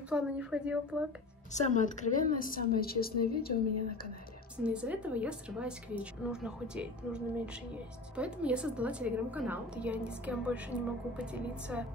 мои планы не входило плакать. Самое откровенное, самое честное видео у меня на канале. Именно из-за этого я срываюсь к вечеру. Нужно худеть, нужно меньше есть. Поэтому я создала телеграм-канал. Я ни с кем больше не могу поделиться.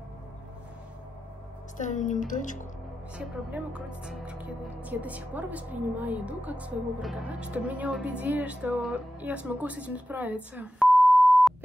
Ставим в нем точку. Все проблемы крутятся вокруг еды. Я до сих пор воспринимаю еду как своего врага, чтобы меня убедили, что я смогу с этим справиться.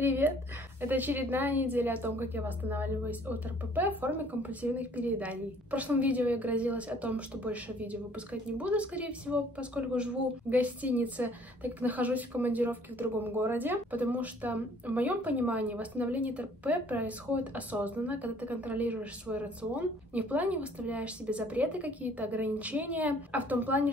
Привет! Это очередная неделя о том, как я восстанавливаюсь от РПП в форме компульсивных перееданий. В прошлом видео я грозилась о том, что больше видео выпускать не буду, скорее всего, поскольку живу в гостинице, так как нахожусь в командировке в другом городе, потому что в моем понимании восстановление РПП происходит осознанно, когда ты контролируешь свой рацион, не в плане выставляешь себе запреты какие-то, ограничения, а в том плане,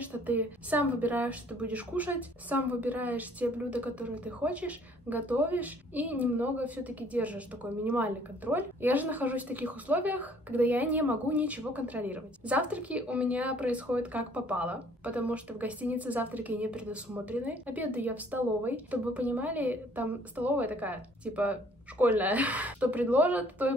что ты сам выбираешь, что ты будешь кушать, сам выбираешь те блюда, которые ты хочешь, готовишь и немного все-таки держишь такой минимальный контроль. Я же нахожусь в таких условиях, когда я не могу ничего контролировать. Завтраки у меня происходят как попало, потому что в гостинице завтраки не предусмотрены. Обедаю я в столовой. Чтобы вы понимали, там столовая такая, типа школьная. Что предложат, то и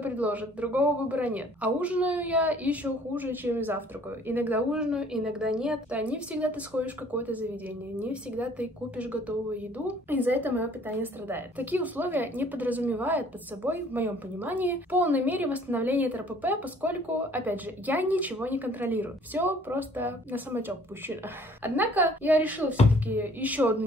предложат. Другого выбора нет. А ужинаю я еще хуже, чем и завтракаю. Иногда ужинаю, иногда нет. Да, не всегда ты сходишь в какое-то заведение, не всегда ты купишь готовую еду. Из-за этого мое питание страдает. Такие условия не подразумевают под собой, в моем понимании, в полной мере восстановление ТРПП, поскольку, опять же, я ничего не контролирую. Все просто на самотек пущено. Однако я решила все-таки еще одну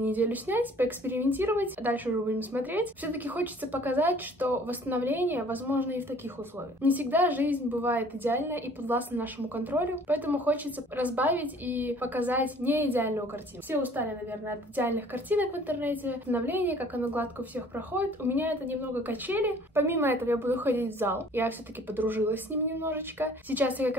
неделю снять, поэкспериментировать. Дальше уже будем смотреть. Все-таки хочется показать, сказать, что восстановление возможно и в таких условиях. Не всегда жизнь бывает идеальна и подвластна нашему контролю, поэтому хочется разбавить и показать не идеальную картину. Все устали, наверное, от идеальных картинок в интернете, восстановление, как оно гладко у всех проходит. У меня это немного качели. Помимо этого я буду ходить в зал. Я все-таки подружилась с ним немножечко. Сейчас я как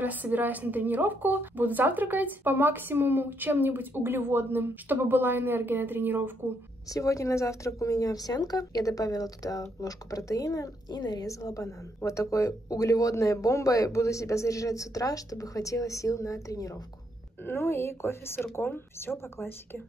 раз собираюсь на тренировку, буду завтракать по максимуму чем-нибудь углеводным, чтобы была энергия на тренировку. Сегодня на завтрак у меня овсянка. Я добавила туда ложку протеина и нарезала банан. Вот такой углеводной бомбой буду себя заряжать с утра, чтобы хватило сил на тренировку. Ну и кофе с сырком. Все по классике.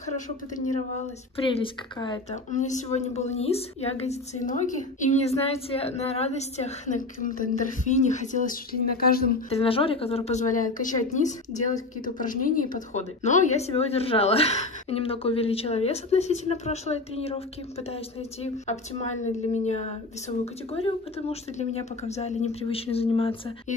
Так хорошо потренировалась. Прелесть какая-то. У меня сегодня был низ, ягодицы и ноги. И мне, знаете, на радостях, на каком-то эндорфине хотелось чуть ли не на каждом тренажере, который позволяет качать низ, делать какие-то упражнения и подходы. Но я себя удержала. Немного увеличила вес относительно прошлой тренировки. Пытаюсь найти оптимальную для меня весовую категорию, потому что для меня пока в зале непривычно заниматься. И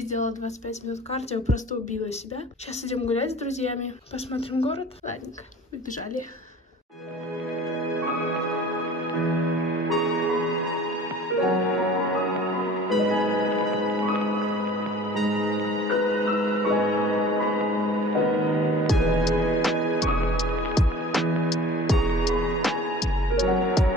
сделала 25 минут кардио, просто убила себя. Сейчас идем гулять с друзьями, посмотрим город. Ладненько. Побежали.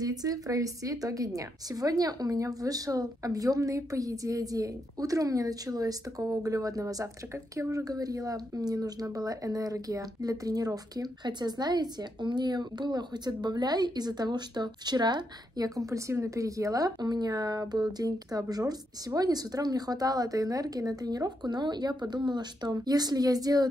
Традиции провести итоги дня. Сегодня у меня вышел объемный по еде день. Утром у меня началось с такого углеводного завтрака, как я уже говорила. Мне нужна была энергия для тренировки. Хотя, знаете, у меня было хоть отбавляй из-за того, что вчера я компульсивно переела. У меня был день каких-то обжорств. Сегодня с утра мне хватало этой энергии на тренировку, но я подумала, что если я сделаю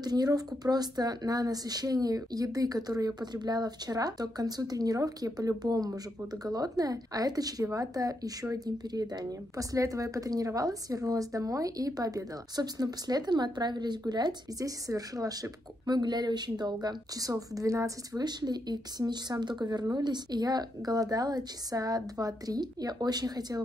тренировку просто на насыщение еды, которую я потребляла вчера, то к концу тренировки я по-любому уже буду голодная, а это чревато еще одним перееданием. После этого я потренировалась, вернулась домой и пообедала. Собственно, после этого мы отправились гулять, и здесь я совершила ошибку. Мы гуляли очень долго. Часов в 12 вышли, и к 7 часам только вернулись, и я голодала часа 2-3. Я очень хотела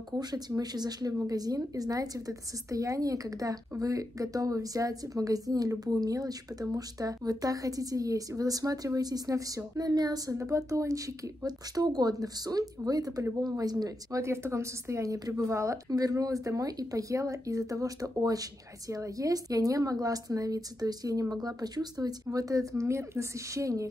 кушать, мы еще зашли в магазин, и знаете, вот это состояние, когда вы готовы взять в магазине любую мелочь, потому что вы так хотите есть, вы засматриваетесь на все, на мясо, на батончики, вот что угодно. куда всунь, вы это по-любому возьмете. Вот я в таком состоянии пребывала, вернулась домой и поела из-за того, что очень хотела есть. Я не могла остановиться, то есть я не могла почувствовать вот этот момент насыщения,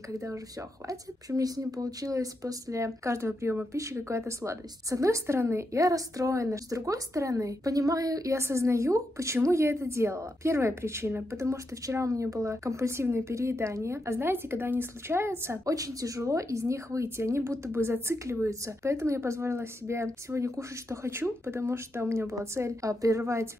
когда уже все хватит. Общем, мне сегодня получилось после каждого приема пищи какая-то сладость. С одной стороны, я расстроена, с другой стороны, понимаю и осознаю, почему я это делала. Первая причина, потому что вчера у меня было компульсивное переедание, а знаете, когда они случаются, очень тяжело из них выйти, они будто бы зацикливаются, поэтому я позволила себе сегодня кушать, что хочу, потому что у меня была цель а, прервать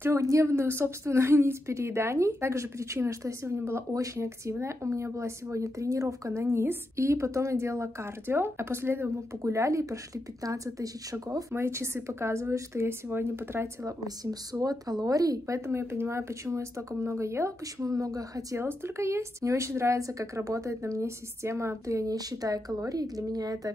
трехдневную собственную нить перееданий. Также причина, что я сегодня была очень активная, у меня была сегодня тренировка на низ, и потом я делала кардио, а после этого мы погуляли и прошли 15 тысяч шагов. Мои часы показывают, что я сегодня потратила 800 калорий, поэтому я понимаю, почему я столько много ела, почему много хотела столько есть. Мне очень нравится, как работает на мне система, что я не считаю калорий. Для меня это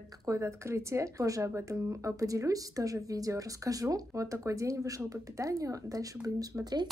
какое-то открытие. Позже об этом э, поделюсь, тоже в видео расскажу. Вот такой день вышел по питанию. Дальше будем смотреть.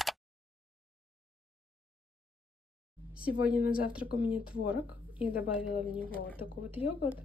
Сегодня на завтрак у меня творог. Я добавила в него вот такой вот йогурт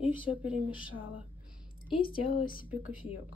и все перемешала. И сделала себе кофеек.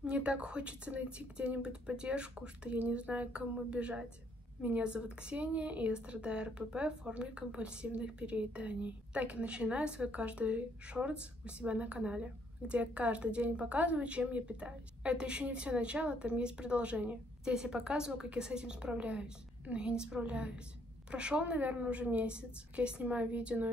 Мне так хочется найти где-нибудь поддержку, что я не знаю, к кому бежать. Меня зовут Ксения, и я страдаю РПП в форме компульсивных перееданий. Так и начинаю свой каждый шортс у себя на канале, где я каждый день показываю, чем я питаюсь. Это еще не все начало, там есть продолжение. Здесь я показываю, как я с этим справляюсь. Но я не справляюсь. Прошел, наверное, уже месяц, я снимаю видео на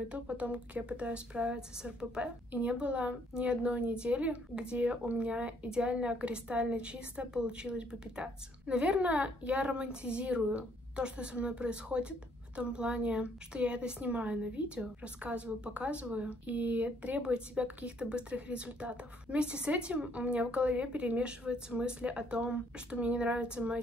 YouTube о том, как я пытаюсь справиться с РПП. И не было ни одной недели, где у меня идеально кристально чисто получилось бы питаться. Наверное, я романтизирую то, что со мной происходит, в том плане, что я это снимаю на видео, рассказываю, показываю и требую от себя каких-то быстрых результатов. Вместе с этим у меня в голове перемешиваются мысли о том, что мне не нравится мое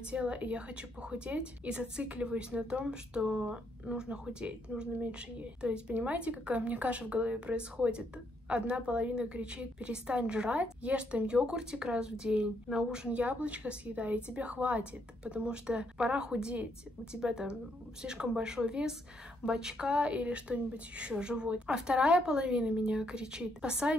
тело и я хочу похудеть, и зацикливаюсь на том, что нужно худеть, нужно меньше есть. То есть, понимаете, какая мне каша в голове происходит? Одна половина кричит, перестань жрать, ешь там йогуртик раз в день, на ужин яблочко съедай, и тебе хватит, потому что пора худеть, у тебя там слишком большой вес, бачка или что-нибудь еще, живот. А вторая половина меня кричит, спасай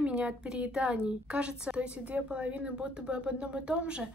меня от перееданий. Кажется, что эти две половины будто бы об одном и том же,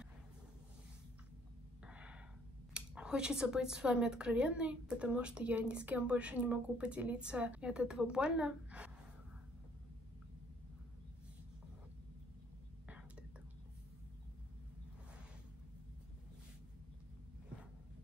Хочется быть с вами откровенной, потому что я ни с кем больше не могу поделиться, и от этого больно.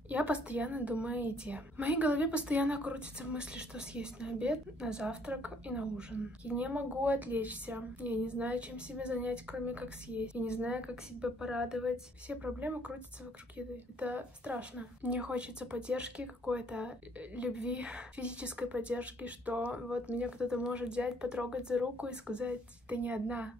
Я постоянно думаю о еде. В моей голове постоянно крутится мысли, что съесть на обед, на завтрак и на ужин. Я не могу отвлечься. Я не знаю, чем себе занять, кроме как съесть. Я не знаю, как себя порадовать. Все проблемы крутятся вокруг еды. Это страшно. Мне хочется поддержки какой-то, э, любви, физической поддержки, что вот меня кто-то может взять, потрогать за руку и сказать, ты не одна.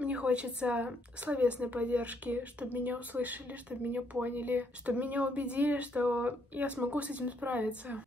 Мне хочется словесной поддержки, чтобы меня услышали, чтобы меня поняли, чтобы меня убедили, что я смогу с этим справиться.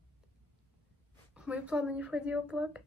В мои планы не входило плакать.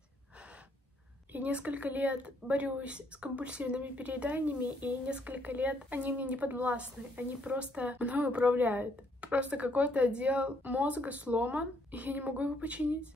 Я несколько лет борюсь с компульсивными перееданиями, и несколько лет они мне не подвластны, они просто мной управляют. Просто какой-то отдел мозга сломан, и я не могу его починить.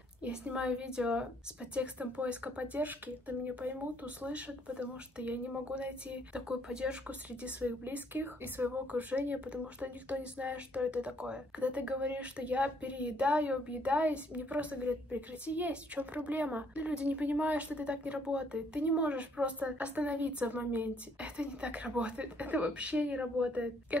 Я снимаю видео с подтекстом поиска поддержки, то меня поймут, услышат, потому что я не могу найти такую поддержку среди своих близких и своего окружения, потому что никто не знает, что это такое. Когда ты говоришь, что я переедаю, объедаюсь, мне просто говорят, прекрати есть, в чем проблема? Но люди не понимают, что это так не работает. Ты не можешь просто остановиться в моменте. Это не так работает. Это вообще не работает. Я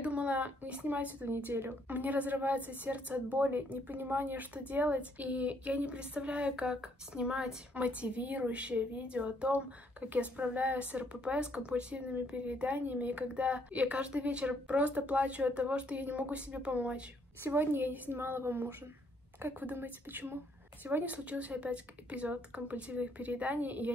думала не снимать эту неделю. Мне разрывается сердце от боли, непонимания, что делать, и я не представляю, представляю, как снимать мотивирующее видео о том, как я справляюсь с РПП, с компульсивными перееданиями, и когда я каждый вечер просто плачу от того, что я не могу себе помочь. Сегодня я не снимала вам ужин. Как вы думаете, почему? Сегодня случился опять эпизод компульсивных перееданий, и я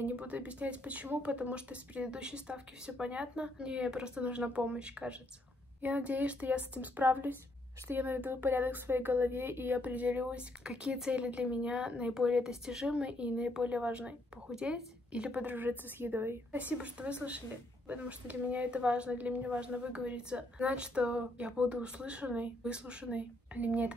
не буду объяснять почему, потому что с предыдущей ставки все понятно. Мне просто нужна помощь, кажется. Я надеюсь, что я с этим справлюсь что я наведу порядок в своей голове и определюсь, какие цели для меня наиболее достижимы и наиболее важны. Похудеть или подружиться с едой. Спасибо, что выслушали. потому что для меня это важно, для меня важно выговориться, знать, что я буду услышанной, выслушанной. Для меня это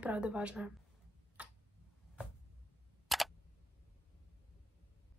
правда важно.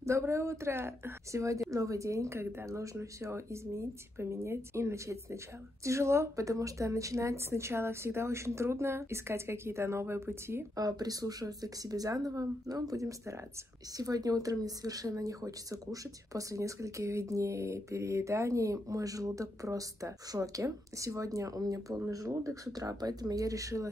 Доброе утро! Сегодня новый день, когда нужно все изменить, поменять и начать сначала. Тяжело, потому что начинать сначала всегда очень трудно, искать какие-то новые пути, а, прислушиваться к себе заново, но будем стараться. Сегодня утром мне совершенно не хочется кушать. После нескольких дней перееданий мой желудок просто в шоке. Сегодня у меня полный желудок с утра, поэтому я решила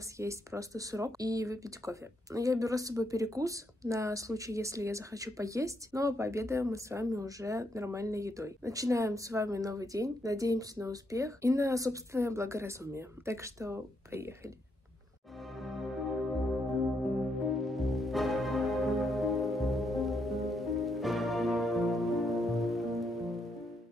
съесть просто сырок и выпить кофе. Я беру с собой перекус на случай, если я захочу поесть, но снова пообедаем мы с вами уже нормальной едой. Начинаем с вами новый день, надеемся на успех и на собственное благоразумие. Так что поехали.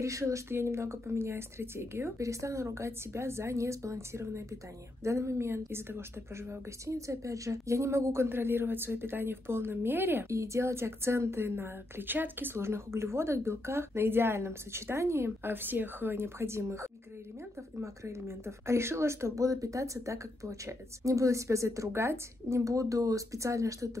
Решила, что я немного поменяю стратегию, перестану ругать себя за несбалансированное питание. В данный момент, из-за того, что я проживаю в гостинице, опять же, я не могу контролировать свое питание в полном мере и делать акценты на клетчатке, сложных углеводах, белках, на идеальном сочетании а, всех необходимых микроэлементов и макроэлементов. А решила, что буду питаться так, как получается. Не буду себя за это ругать, не буду специально что-то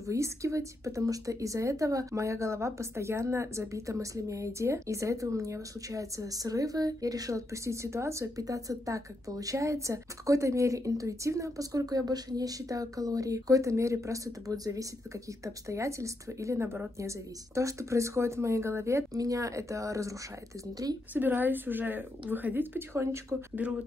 выискивать, потому что из-за этого моя голова постоянно забита мыслями о еде, из-за этого мне случаются срывы. Я решила отпустить ситуацию, питаться так, как получается. В какой-то мере интуитивно, поскольку я больше не считаю калорий. В какой-то мере просто это будет зависеть от каких-то обстоятельств или наоборот не зависеть. То, что происходит в моей голове, меня это разрушает изнутри. Собираюсь уже выходить потихонечку. Беру вот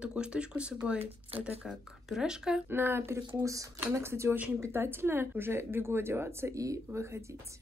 такую штучку с собой. Это как пюрешка на перекус. Она, кстати, очень питательная. Уже бегу одеваться и выходить.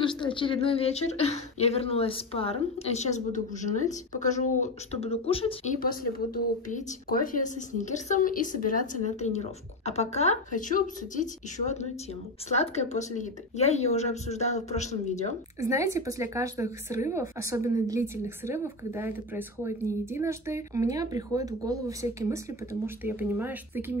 Очередной вечер. Я вернулась с пар. Сейчас буду ужинать. Покажу, что буду кушать. И после буду пить кофе со сникерсом и собираться на тренировку. А пока хочу обсудить еще одну тему. Сладкое после еды. Я ее уже обсуждала в прошлом видео. Знаете, после каждых срывов, особенно длительных срывов, когда это происходит не единожды, у меня приходят в голову всякие мысли, потому что я понимаю, что с такими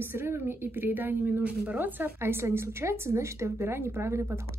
срывами и перееданиями нужно бороться, а если они случаются, значит я выбираю неправильный подход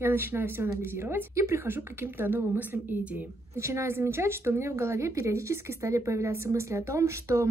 я начинаю все анализировать и прихожу к каким-то новым мыслям и идеям. Начинаю замечать, что у меня в голове периодически стали появляться мысли о том, что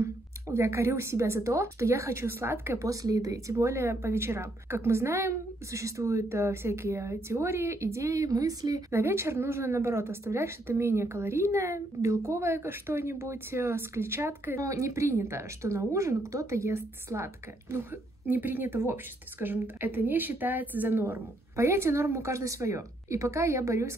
я корю себя за то, что я хочу сладкое после еды, тем более по вечерам. Как мы знаем, существуют э, всякие теории, идеи, мысли. На вечер нужно, наоборот, оставлять что-то менее калорийное, белковое что-нибудь, э, с клетчаткой. Но не принято, что на ужин кто-то ест сладкое. Ну, не принято в обществе, скажем так. Это не считается за норму. Понятие нормы у каждой свое. И пока я борюсь с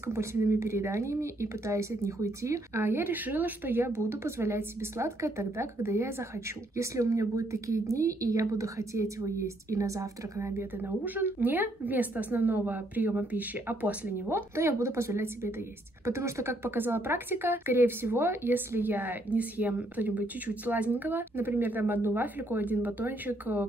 компульсивными перееданиями и пытаюсь от них уйти, а я решила, что я буду позволять себе сладкое тогда, когда я захочу. Если у меня будут такие дни, и я буду хотеть его есть и на завтрак, на обед, и на ужин, не вместо основного приема пищи, а после него, то я буду позволять себе это есть. Потому что, как показала практика, скорее всего, если я не съем что-нибудь чуть-чуть сладенького, например, там одну вафельку, один батончик, э,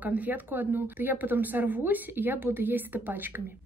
конфетку одну, то я потом сорвусь, и я буду есть это пачками.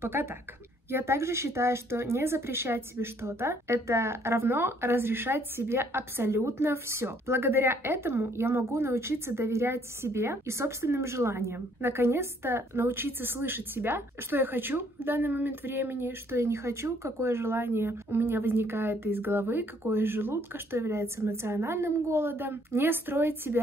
Пока так. Я также считаю, что не запрещать себе что-то — это равно разрешать себе абсолютно все. Благодаря этому я могу научиться доверять себе и собственным желаниям. Наконец-то научиться слышать себя, что я хочу в данный момент времени, что я не хочу, какое желание у меня возникает из головы, какое из желудка, что является эмоциональным голодом. Не строить себе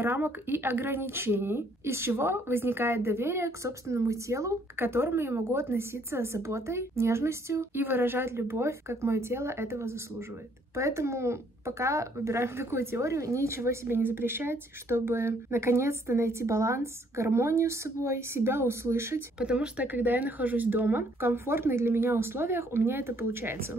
рамок и ограничений, из чего возникает доверие к собственному телу, к которому я могу относиться с заботой, не нежностью и выражать любовь, как мое тело этого заслуживает. Поэтому пока выбираем такую теорию, ничего себе не запрещать, чтобы наконец-то найти баланс, гармонию с собой, себя услышать. Потому что, когда я нахожусь дома, в комфортных для меня условиях, у меня это получается. У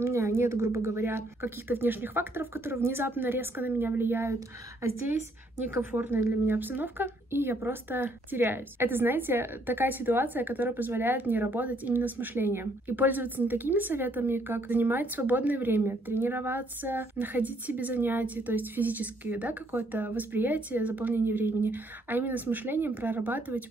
меня нет, грубо говоря, каких-то внешних факторов, которые внезапно резко на меня влияют. А здесь некомфортная для меня обстановка, и я просто теряюсь. Это, знаете, такая ситуация, которая позволяет мне работать именно с мышлением. И пользоваться не такими советами, как занимать свободное время, тренироваться, находить себе занятия, то есть физически, да, какое-то восприятие, заполнение времени, а именно с мышлением прорабатывать,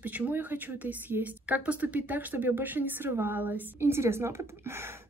почему я хочу это съесть, как поступить так, чтобы я больше не срывалась. Интересный опыт.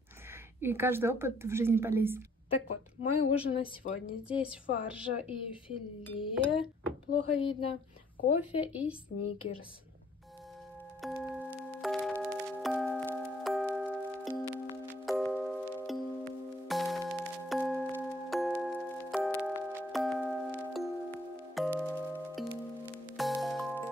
И каждый опыт в жизни полезен. Так вот, мой ужин на сегодня. Здесь фаржа и филе, плохо видно, кофе и сникерс.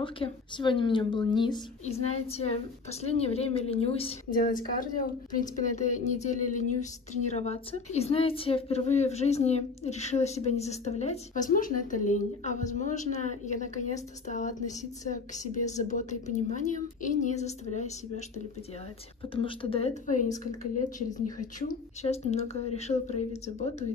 Тренировки. Сегодня у меня был низ. И знаете, в последнее время ленюсь делать кардио. В принципе, на этой неделе ленюсь тренироваться. И знаете, впервые в жизни решила себя не заставлять. Возможно, это лень, а возможно, я наконец-то стала относиться к себе с заботой и пониманием и не заставляя себя что-либо делать. Потому что до этого я несколько лет через «не хочу». Сейчас немного решила проявить заботу и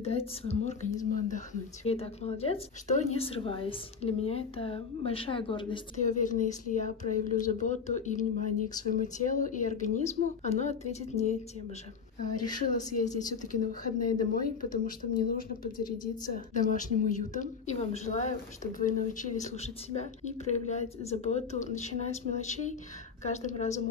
дать своему организму отдохнуть. Я так молодец, что не срываясь. Для меня это большая гордость. Я уверена, если я проявлю заботу и внимание к своему телу и организму, оно ответит мне тем же. А, решила съездить все-таки на выходные домой, потому что мне нужно подзарядиться домашним уютом. И вам желаю, чтобы вы научились слушать себя и проявлять заботу, начиная с мелочей, каждым разом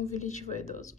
увеличивая дозу.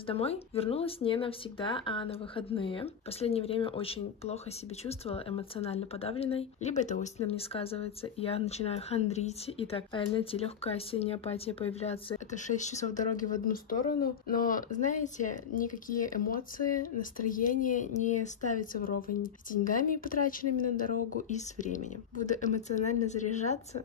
Вернулась домой. Вернулась не навсегда, а на выходные. В последнее время очень плохо себя чувствовала, эмоционально подавленной. Либо это осень мне сказывается, я начинаю хандрить, и так, знаете, легкая осенняя апатия появляться. Это 6 часов дороги в одну сторону. Но, знаете, никакие эмоции, настроение не ставятся вровень с деньгами, потраченными на дорогу, и с временем. Буду эмоционально заряжаться,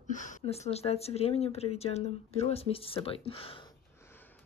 наслаждаться временем проведенным. Беру вас вместе с собой.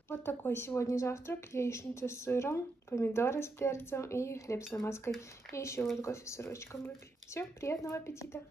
Вот такой сегодня завтрак. Яичница с сыром, помидоры с перцем и хлеб с намазкой. И еще вот кофе с сырочком выпью. Все, приятного аппетита.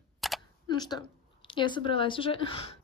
Ну что, я собралась уже.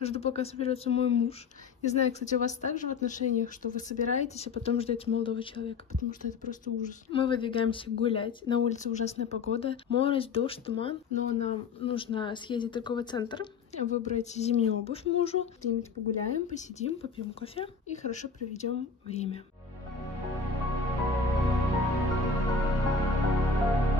Жду, пока соберется мой муж. Не знаю, кстати, у вас так же в отношениях, что вы собираетесь, а потом ждете молодого человека, потому что это просто ужас. Мы выдвигаемся гулять. На улице ужасная погода. Морось, дождь, туман. Но нам нужно съездить в торговый центр, выбрать зимнюю обувь мужу. Где-нибудь погуляем, посидим, попьем кофе и хорошо проведем время.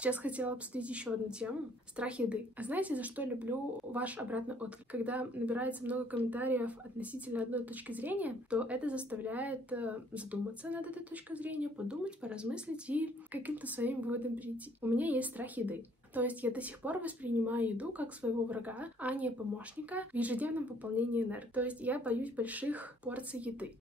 Сейчас хотела обсудить еще одну тему — страх еды. А знаете, за что люблю ваш обратный отклик? Когда набирается много комментариев относительно одной точки зрения, то это заставляет э, задуматься над этой точкой зрения, подумать, поразмыслить и каким-то своим выводом прийти. У меня есть страх еды. То есть я до сих пор воспринимаю еду как своего врага, а не помощника в ежедневном пополнении энергии. То есть я боюсь больших порций еды.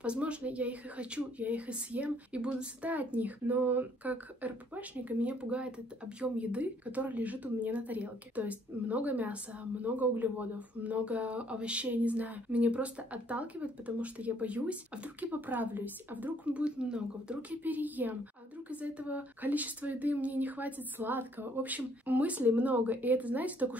Возможно, я их и хочу, я их и съем, и буду сыта от них, но как РППшника меня пугает этот объем еды, который лежит у меня на тарелке. То есть много мяса, много углеводов, много овощей, не знаю. Меня просто отталкивает, потому что я боюсь, а вдруг я поправлюсь, а вдруг будет много, вдруг я переем, а вдруг из-за этого количества еды мне не хватит сладкого. В общем, мыслей много, и это, знаете, такой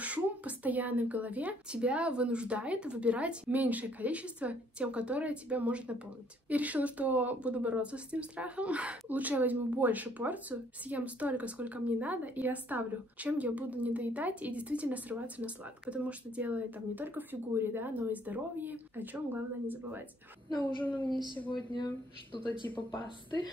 шум постоянный в голове тебя вынуждает выбирать меньшее количество, тем, которое тебя может наполнить. Я решила, что буду бороться с этим страхом. Лучше я возьму больше порцию, съем столько, сколько мне надо, и оставлю, чем я буду недоедать и действительно срываться на сладкое. Потому что дело там не только в фигуре, да, но и здоровье, о чем главное не забывать. На ужин у меня сегодня что-то типа пасты.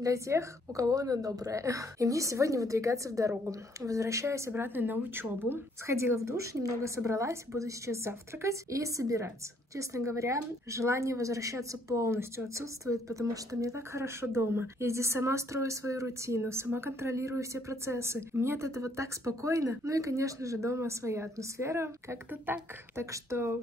Для тех, у кого оно доброе. И мне сегодня выдвигаться в дорогу. Возвращаюсь обратно на учебу. Сходила в душ, немного собралась, буду сейчас завтракать и собираться. Честно говоря, желание возвращаться полностью отсутствует, потому что мне так хорошо дома. Я здесь сама строю свою рутину, сама контролирую все процессы. Мне от этого так спокойно. Ну и, конечно же, дома своя атмосфера. Как-то так. Так что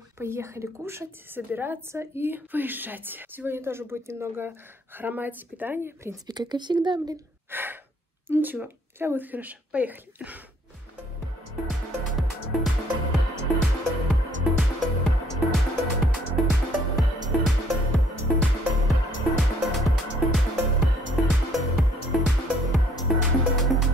поехали кушать, собираться и выезжать. Сегодня тоже будет немного хромать питание. В принципе, как и всегда, блин. Ничего, все будет хорошо. Поехали.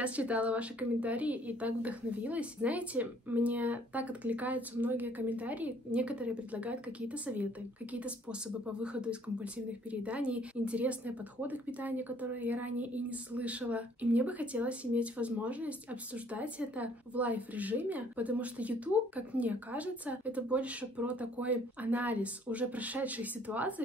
Сейчас читала ваши комментарии и так вдохновилась. Знаете, мне так откликаются многие комментарии. Некоторые предлагают какие-то советы, какие-то способы по выходу из компульсивных перееданий, интересные подходы к питанию, которые я ранее и не слышала. И мне бы хотелось иметь возможность обсуждать это в live-режиме, потому что YouTube, как мне кажется, это больше про такой анализ уже прошедших ситуаций,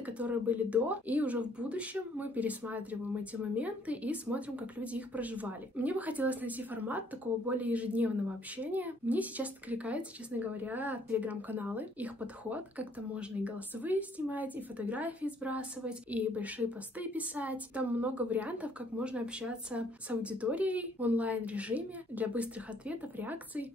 которые были до, и уже в будущем мы пересматриваем эти моменты и смотрим, как люди их проживали. Мне бы хотелось найти формат такого более ежедневного общения. Мне сейчас откликается, честно говоря, телеграм-каналы, их подход, как-то можно и голосовые снимать, и фотографии сбрасывать, и большие посты писать. Там много вариантов, как можно общаться с аудиторией в онлайн-режиме для быстрых ответов, реакций.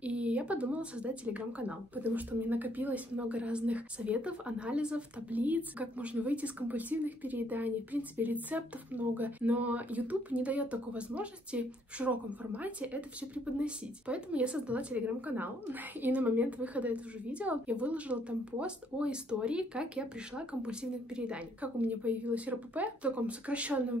И я подумала создать телеграм-канал, потому что у меня накопилось много разных советов, анализов, таблиц, как можно выйти из компульсивных перееданий. В принципе, рецептов много, но YouTube не дает такой возможности в широком широком формате это все преподносить. Поэтому я создала телеграм-канал, и на момент выхода этого же видео я выложила там пост о истории, как я пришла к компульсивным перееданиям, как у меня появилась РПП в таком сокращенном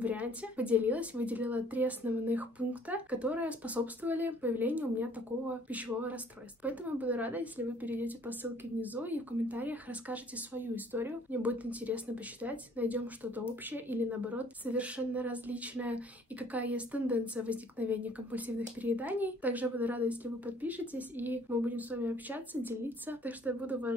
варианте, поделилась, выделила три основных пункта, которые способствовали появлению у меня такого пищевого расстройства. Поэтому я буду рада, если вы перейдете по ссылке внизу и в комментариях расскажете свою историю. Мне будет интересно посчитать, найдем что-то общее или наоборот совершенно различное, и какая есть тенденция возникновения лечения компульсивных перееданий. Также буду рада, если вы подпишетесь, и мы будем с вами общаться, делиться. Так что я буду вас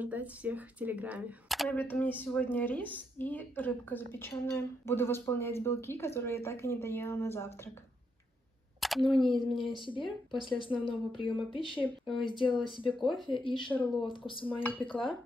ждать всех в Телеграме. На обед у меня сегодня рис и рыбка запеченная. Буду восполнять белки, которые я так и не доела на завтрак. Но не изменяя себе, после основного приема пищи э, сделала себе кофе и шарлотку. Сама я пекла.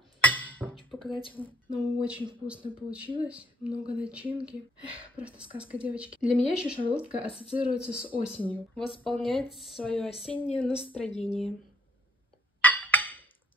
Хочу показать вам. Ну, очень вкусно получилось. Много начинки. Просто сказка, девочки. Для меня еще шарлотка ассоциируется с осенью. Восполнять свое осеннее настроение.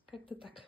Как-то так.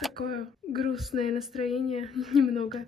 Такое грустное настроение немного.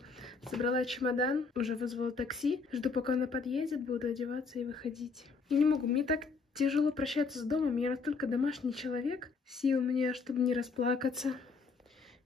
Собрала чемодан, уже вызвала такси. Жду, пока она подъедет, буду одеваться и выходить. И не могу, мне так тяжело прощаться с домом. Я настолько домашний человек. Сил мне, чтобы не расплакаться.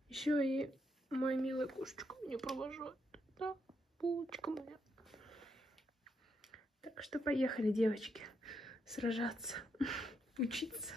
Еще и мой милый кошечка меня провожает. Да, булочка моя. Так что поехали, девочки, сражаться, учиться.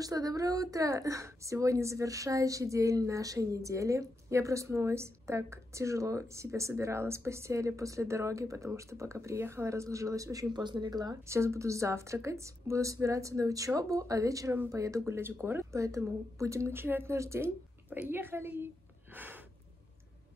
Ну что, доброе утро! Сегодня завершающий день нашей недели. Я проснулась, так тяжело себя собирала с постели после дороги, потому что пока приехала, разложилась, очень поздно легла. Сейчас буду завтракать, буду собираться на учебу, а вечером поеду гулять в город, поэтому будем начинать наш день. Поехали!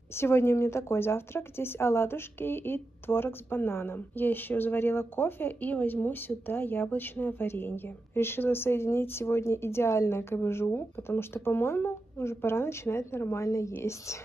Сегодня у меня такой завтрак. Здесь оладушки и творог с бананом. Я еще заварила кофе и возьму сюда яблочное варенье. Решила соединить сегодня идеальное КБЖУ, потому что, по-моему, уже пора начинать нормально есть.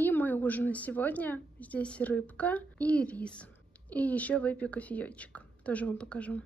И мой ужин на сегодня. Здесь рыбка и рис. И еще выпью кофеечек. Тоже вам покажу.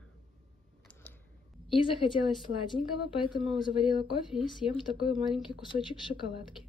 И захотелось сладенького, поэтому заварила кофе и съем такой маленький кусочек шоколадки.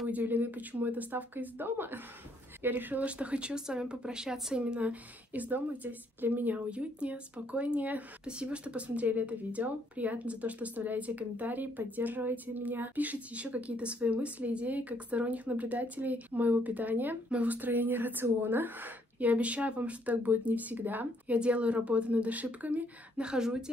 Вы удивлены, почему это ставка из дома? Я решила, что хочу с вами попрощаться именно из дома. Здесь для меня уютнее, спокойнее. Спасибо, что посмотрели это видео. Приятно за то, что оставляете комментарии, поддерживаете меня. Пишите еще какие-то свои мысли, идеи, как сторонних наблюдателей моего питания, моего строения рациона. Я обещаю вам, что так будет не всегда. Я делаю работу над ошибками, нахожу эти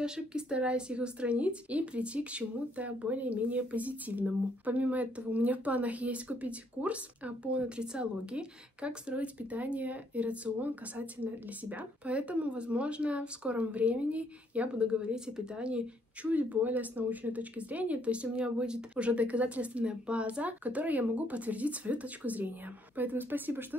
ошибки, стараюсь их устранить и прийти к чему-то более-менее позитивному. Помимо этого, у меня в планах есть купить курс по нутрициологии, как строить питание и рацион касательно для себя. Поэтому, возможно, в скором времени я буду говорить о питании чуть более с научной точки зрения, то есть у меня будет уже доказательственная база, в которой я могу подтвердить свою точку зрения. Поэтому спасибо, что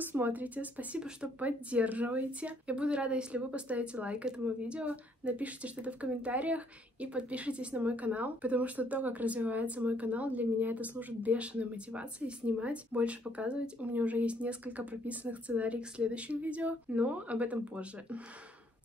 смотрите, спасибо, что поддерживаете. Я буду рада, если вы поставите лайк этому видео, напишите что-то в комментариях и подпишитесь на мой канал, потому что то, как развивается мой канал, для меня это служит бешеной мотивацией снимать, больше показывать. У меня уже есть несколько прописанных сценариев к следующим видео, но об этом позже.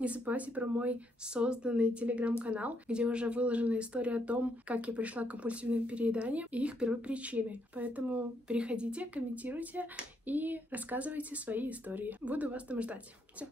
Не забывайте про мой созданный телеграм-канал, где уже выложена история о том, как я пришла к компульсивным перееданиям и их первопричины. Поэтому переходите, комментируйте и рассказывайте свои истории. Буду вас там ждать. Все.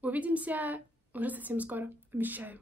Увидимся уже совсем скоро, обещаю.